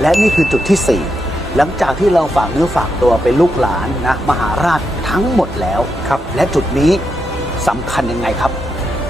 และนี่คือจุดที่ 4 หลังจากที่เราฝากเนื้อฝากตัวเป็นลูกหลานนะมหาราชทั้งหมดแล้วครับ และจุดนี้สำคัญยังไงครับ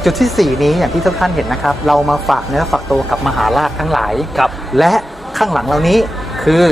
จุดที่ 4 นี้อย่างที่ทุกท่านเห็นนะครับ เรามาฝากเนื้อฝากตัวกับมหาราชทั้งหลายครับ และข้างหลังเรานี้คือ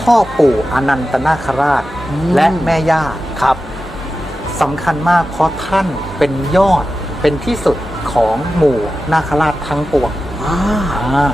พ่อปู่อนันตนาคราชอืมและแม่ย่าครับสำคัญมากเพราะท่านเป็นยอดเป็นที่สุดของหมู่นาคราชทั้งปวงอ่าอ่า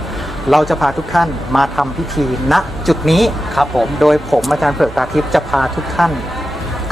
เราจะพาทุกท่านมาทำพิธีณจุดนี้ ครับผม โดยผมอาจารย์เผือกตาทิพย์จะพาทุกท่าน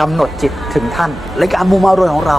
กำหนดจิตถึงท่าน รายการมูมารวยของเรา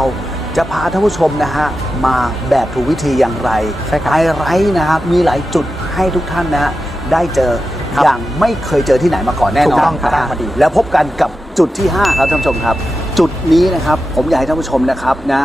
จะพาท่านผู้ชมนะฮะ มาแบบถูกวิธีอย่างไรใช่ครับไฮไลท์นะครับ มีหลายจุดให้ทุกท่านนะฮะได้เจอครับอย่างไม่เคยเจอที่ไหนมาก่อนแน่นถูอนกต้องครับนะฮะพอดี แล้วพบกันกับจุดที่ 5 ครับท่านผู้ชมครับ จุดนี้นะครับผมอยากให้ท่านผู้ชมนะครับนะ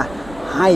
ให้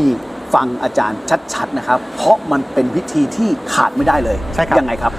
ฟังอาจารย์ชัดๆนะครับ เพราะมันเป็นพิธีที่ขาดไม่ได้เลยใช่ครับ ยังไงครับ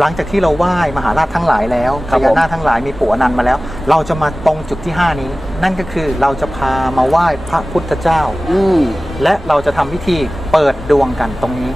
หลังจากที่เราไหว้มหาราชทั้งหลายแล้วครัพบญานาคทั้งหลายมีปู่อนันต์มาแล้ว เราจะมาตรงจุดที่ 5 นี้ นั่นก็คือเราจะพามาไหว้พระพุทธเจ้า อืมและเราจะทำพิธีเปิดดวงกันตรงนี้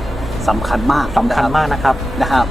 สำคัญมากสำคัญมากนะครับ นะครับ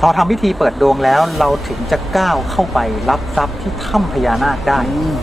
พอทำพิธีเปิดดวงแล้วเราถึงจะก้าวเข้าไปรับทรัพย์ที่ถ้ำพญานาคได้อืม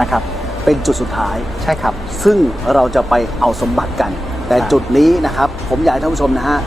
นะครับ เป็นจุดสุดท้าย ใช่ครับ ซึ่งเราจะไปเอาสมบัติกัน แต่ครับจุดนี้นะครับ ผมอยากให้ท่านผู้ชมนะฮะ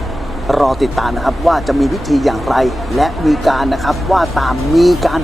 รอติดตามนะครับว่าจะมีพิธีอย่างไร และมีการนะครับว่าตามมีการ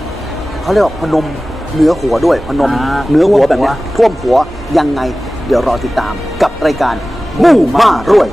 เขาเรียกว่าพนมเหนือหัวด้วยพนมอ่าเหนือหัวแบบเนี้ยท่วมหัวยังไง เดี๋ยวรอติดตามกับรายการมู่มารวย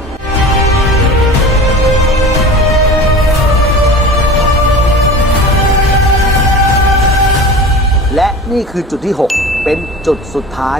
นี่คือจุดที่ 6 เป็นจุดสุดท้าย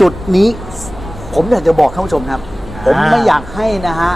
จุดนี้ผมอยากจะบอกท่านผู้ชมครับอ่าผมไม่อยากให้นะฮะ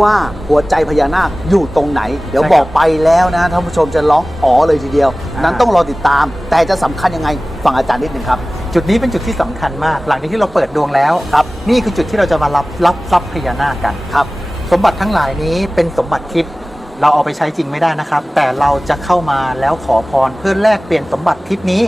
ว่าหัวใจพญานาคอยู่ตรงไหน เดี๋ยวใช่บครับอกไปแล้วนะท่านผู้ชมจะร้องอ๋อเลยทีเดียวอ่านั้นั้นต้องรอติดตาม แต่จะสำคัญยังไงฟังอาจารย์นิดหนึ่งครับ จุดนี้เป็นจุดที่สำคัญมาก หลังจากที่เราเปิดดวงแล้วครับ นี่คือจุดที่เราจะมารับรับทรัพย์พญานาคกันครับ สมบัติทั้งหลายนี้เป็นสมบัติทิพย์เราเอาไปใช้จริงไม่ได้นะครับ แต่เราจะเข้ามาแล้วขอพรเพื่อแลกเปลี่ยนสมบัติทิพย์นี้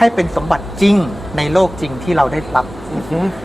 ให้เป็นสมบัติจริงในโลกจริงที่เราได้รับ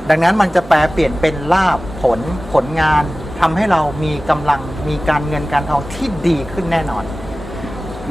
ดังนั้นมันจะแปลเปลี่ยนเป็นลาบผลผลงานทำให้เรามีกำลังมีการเงินการทองที่ดีขึ้นแน่นอน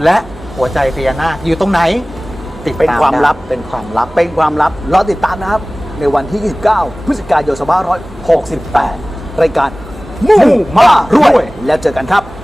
และหัวใจพญานาคอยู่ตรงไหน ติดตเป็นความได้ลับเป็นความลับ เป็นความลับรอติดตามนะครับ ในวันที่ 29 พฤศจิกายน 2568 รายการมู่มารวย แล้วเจอกันครับ